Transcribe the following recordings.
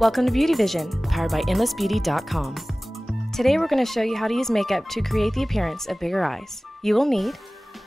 Welcome to Beauty Vision, powered by EndlessBeauty.com. Today we're going to show you how to use makeup to create the appearance of bigger eyes. You will need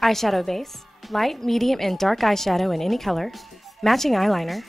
eyeshadow base, light, medium, and dark eyeshadow in any color, matching eyeliner,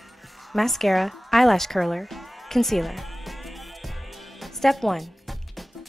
mascara, eyelash curler, concealer. Step 1.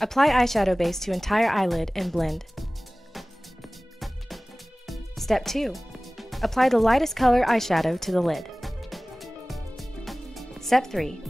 Apply eyeshadow base to entire eyelid and blend. Step 2. Apply the lightest color eyeshadow to the lid. Step 3.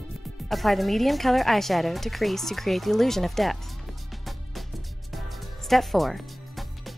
Apply the medium color eyeshadow to crease to create the illusion of depth. Step 4.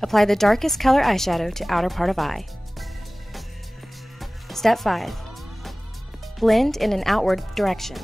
Apply the darkest color eyeshadow to outer part of eye. Step 5. Blend in an outward direction.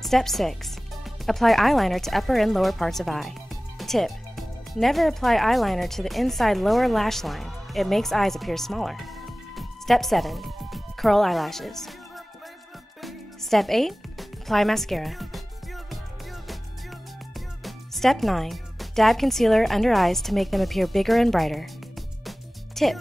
Step 6. Apply eyeliner to upper and lower parts of eye. Tip. Never apply eyeliner to the inside lower lash line. It makes eyes appear smaller. Step 7. Curl eyelashes. Step 8. Apply mascara. Step 9. Dab concealer under eyes to make them appear bigger and brighter. Tip.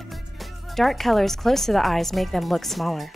Dark colors close to the eyes make them look smaller.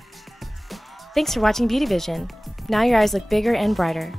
Thanks for watching Beauty Vision. Now your eyes look bigger and brighter.